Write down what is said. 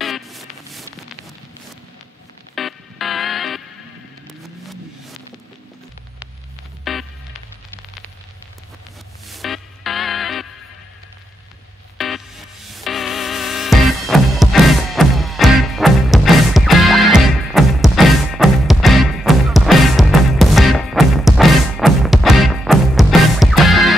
you